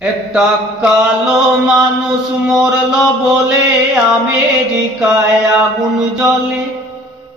একটা কালো মানুষ মরল বলে আমেরিকায় আগুন জ্বলে।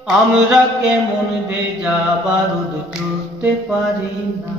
আমরা কেমন বেজা বারুদ চলতে পারি না।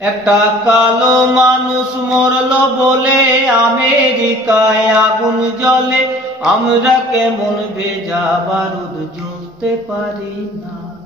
একটা কালো মানুষ মরল বলে আমেরিকায় আগুন জ্বলে। আমরা কেমন বেজা বারুদ জ্বলতে পারি না।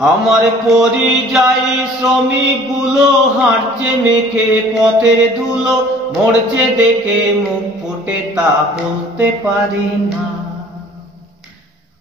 আমার পরিযায়ী শ্রমিকগুলো হাঁটছে, মেখে পথের ধুলো, মরছে দেখে মুখ ফুটে, তা বলতে পারি না।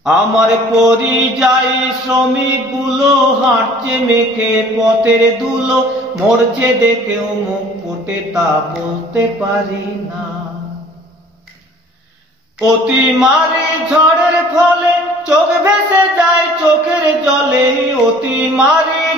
আমার পরিযায়ী শ্রমিকগুলো হাঁটছে, মেখে পথের ধুলো, মরছে দেখেও মুখ ফুটে, তা বলতে পারি না। অতিমারি ঝড়ের ফলে চোখ ভেসে যায়, চোখের জলে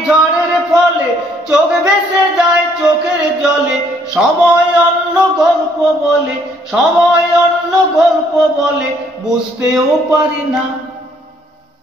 ঝড়ের ফলে চোখ ভেসে যায় চোখের জলে। সময় অন্য গল্প বলে, সময় অন্য গল্প বলে, বুঝতেও পারি না।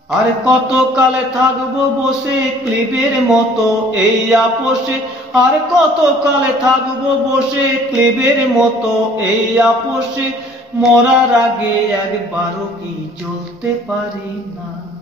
আর কত কালে থাকব বসে ক্লিবের মতো এই আপোষে? আর কত কালে থাকব বসে ক্লিবের মতো এই আপোষে? মরার আগে একবারও কি চলতে পারি না।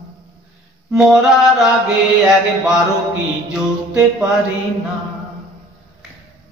মরার আগে একবারও কি জ্বলতে পারি না?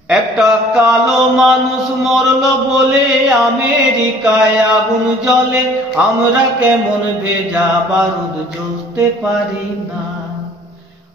একটা কালো মানুষ মরল বলে আমেরিকায় আগুন জ্বলে, আমরা কেমন ভেজা বারুদ জ্বলতে পারি না?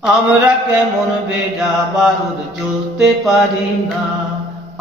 আমরা কেমন ভেজা বারুদ জ্বলতে পারি না?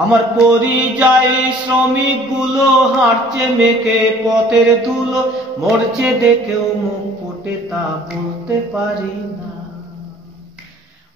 আমার পরিযায়ী শ্রমিকগুলো হাঁটছে মেখে পথের ধুলো মরছে দেখেও মুখ ফুটে তা বলতে পারি না।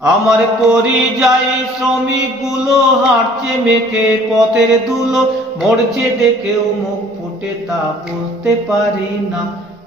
আমার পরিযায়ী শ্রমিকগুলো হাঁটছে মেখে পথের ধুলো মরছে দেখেও মুখ ফুটে তা বলতে পারি না।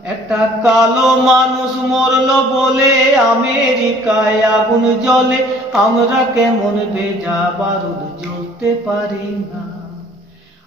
একটা কালো মানুষ মরল বলে আমেরিকায় আগুন জলে আমরা কেমন ভেজা বারুদ জ্বলতে পারি না।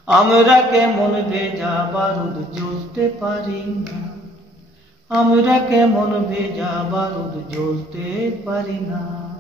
আমরা কেমন ভেজা বারুদ জ্বলতে পারি না। আমরা কেমন ভেজা বারুদ জ্বলতে পারি না।